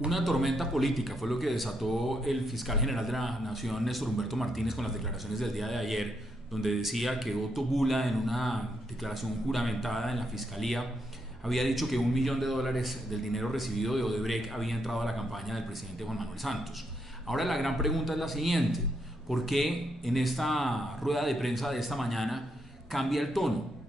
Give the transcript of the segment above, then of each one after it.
Una tormenta política fue lo que desató el fiscal general de la Nación, Néstor Humberto Martínez, con las declaraciones del día de ayer, donde decía que Otto Bula, en una declaración juramentada en la fiscalía, había dicho que un millón de dólares del dinero recibido de Odebrecht había entrado a la campaña del presidente Juan Manuel Santos. Ahora la gran pregunta es la siguiente, ¿por qué en esta rueda de prensa de esta mañana cambia el tono?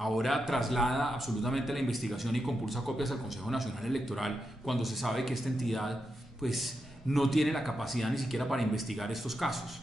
Ahora traslada absolutamente la investigación y compulsa copias al Consejo Nacional Electoral cuando se sabe que esta entidad pues no tiene la capacidad ni siquiera para investigar estos casos.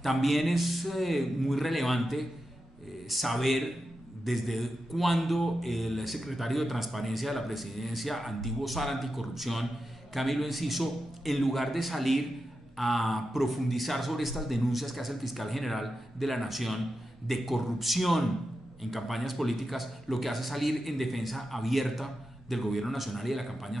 También es eh, muy relevante eh, saber desde cuándo el secretario de Transparencia de la Presidencia, antiguo SAR Anticorrupción, Camilo Enciso, en lugar de salir a profundizar sobre estas denuncias que hace el fiscal general de la Nación de corrupción en campañas políticas, lo que hace salir en defensa abierta del gobierno nacional y de la campaña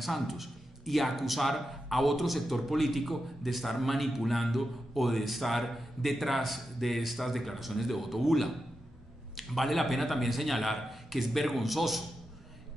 Santos y acusar a otro sector político de estar manipulando o de estar detrás de estas declaraciones de voto bula. Vale la pena también señalar que es vergonzoso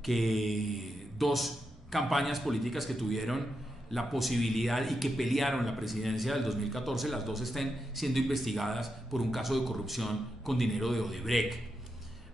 que dos campañas políticas que tuvieron la posibilidad y que pelearon la presidencia del 2014, las dos estén siendo investigadas por un caso de corrupción con dinero de Odebrecht.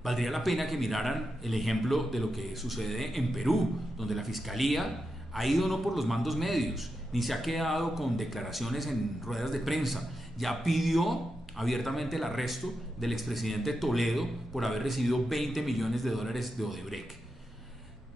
Valdría la pena que miraran el ejemplo de lo que sucede en Perú, donde la Fiscalía ha ido no por los mandos medios, ni se ha quedado con declaraciones en ruedas de prensa, ya pidió abiertamente el arresto del expresidente Toledo por haber recibido 20 millones de dólares de Odebrecht.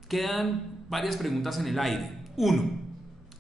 Quedan varias preguntas en el aire. Uno,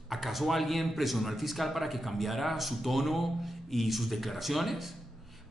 ¿acaso alguien presionó al fiscal para que cambiara su tono y sus declaraciones?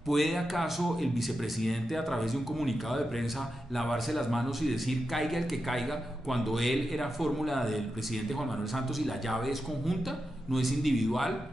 ¿Puede acaso el vicepresidente a través de un comunicado de prensa lavarse las manos y decir caiga el que caiga cuando él era fórmula del presidente Juan Manuel Santos y la llave es conjunta, no es individual?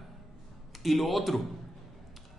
Y lo otro,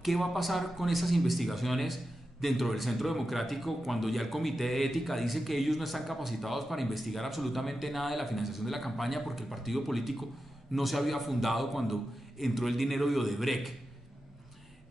¿qué va a pasar con esas investigaciones dentro del Centro Democrático cuando ya el Comité de Ética dice que ellos no están capacitados para investigar absolutamente nada de la financiación de la campaña porque el partido político no se había fundado cuando entró el dinero de Odebrecht?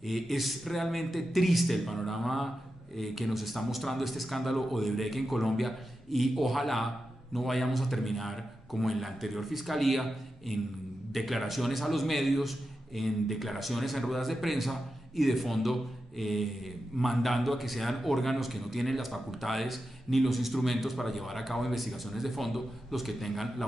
Eh, es realmente triste el panorama eh, que nos está mostrando este escándalo Odebrecht en Colombia y ojalá no vayamos a terminar como en la anterior fiscalía, en declaraciones a los medios, en declaraciones en ruedas de prensa y de fondo eh, mandando a que sean órganos que no tienen las facultades ni los instrumentos para llevar a cabo investigaciones de fondo los que tengan la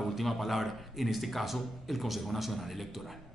última palabra, en este caso el Consejo Nacional Electoral.